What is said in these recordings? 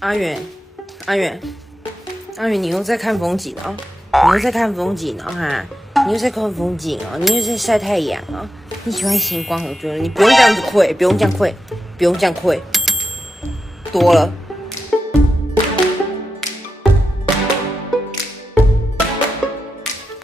阿远，阿远，阿远，你又在看风景哦，你又在看风景哦哈，你又在看风景哦，你又在晒太阳哦，你喜欢星光我觉得，你不用这样子跪，不用这样跪，不用这样跪，多了。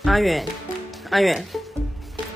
阿远，阿远，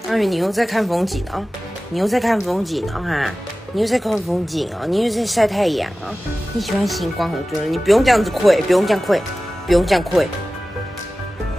阿远，你又在看风景哦，你又在看风景哦哈，你又在看风景啊，你又在晒太阳啊，你喜欢星光很多，你不用这样子跪，不用这样跪，不用这样跪，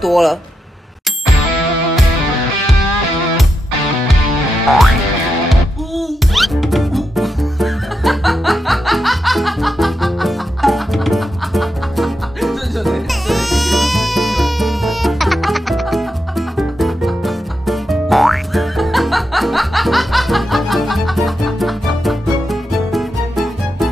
多了。